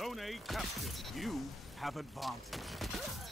Zone A captured. You have advantage.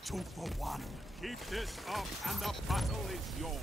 Two for one. Keep this up and the battle is yours.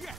Yes!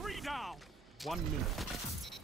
Three down! One minute.